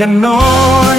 ยังน้อย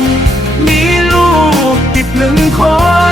มีลูกติดหนึ่งค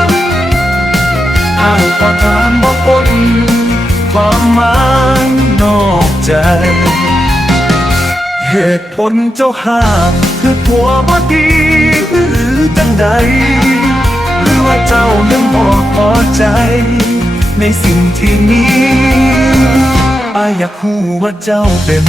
นอ้างขอถามบอกคนความหมายนอกใจ เหตุผลเจ้าห้ามคือผัวบ่ดีหรือจังใด หรือว่าเจ้ายังบ่พอใจ ในสิ่งที่มีอายอยากรู้ว่าเจ้าเป็น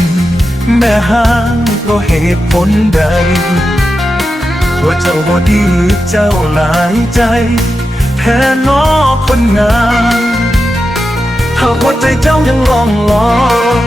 แม่ห้างเพราะเหตุผลใด ว่าเจ้าบ่ดีเจ้าหลายใจ แพ้น้อคนงามถ้าหัวใจเจ้ายังลองลอง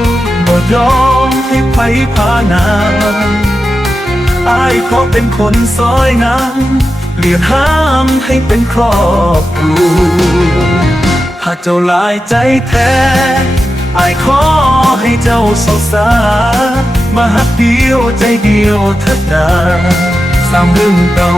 บ่ยอมให้ไผพานางอายขอเป็นคนซอยงานเลียกห้ามให้เป็นครอบครัวถ้าเจ้าหลายใจแท้อายขอให้เจ้าสงสาร มาหักเดียวใจเดียวเถิดนาสร้างเรื่องเก่า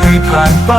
ให้ผ่านไป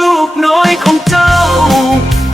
ลูกน้อยของเจ้า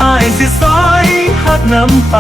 อายสิซอยหักน้ำไป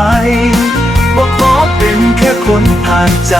บอกขอเป็นแค่คนผ่านใจ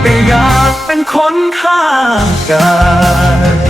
แต่อยากเป็นคนข้างกา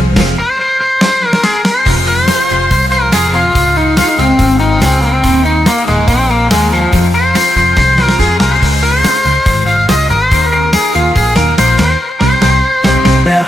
ย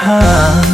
ห้าง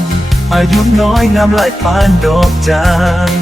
อายุน้อยงามหลายปานดอกจาน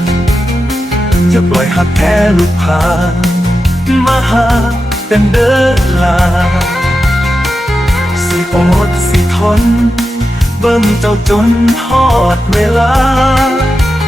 จะปล่อยหักแค่ลูกพามาหาเป็นเดินลา สิอดสิทน เบิ่งเจ้าจนทอดเวลา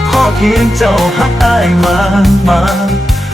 ขอเพียงเจ้าหักอายมามา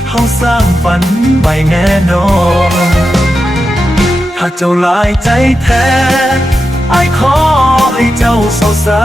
เฮาสร้างฝันใหม่แน่นอนถ้าเจ้าลายใจแท้ไอ้ขอ ให้เจ้าเศร้าสา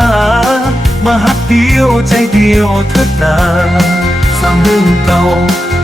มาหักเดียวใจเดียวเถิดนาสร้างเรื่องเก่า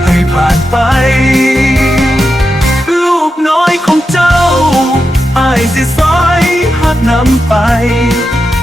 ให้ผ่านไป ลูกน้อยของเจ้าอายสิซอยหักน้ำไป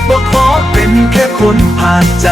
บอกขอเป็นแค่คนผ่านใจ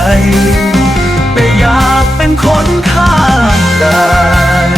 แต่อยากเป็นคนข้างกาย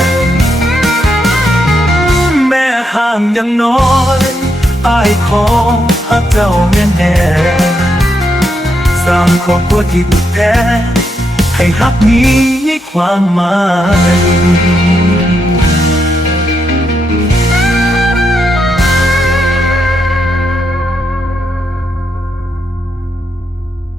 แม่ห่างยังน้อยอายขอหักเจ้าแน่แน่ สร้างครอบครัวที่บุกแท้ ให้ฮักนี้ความหมาย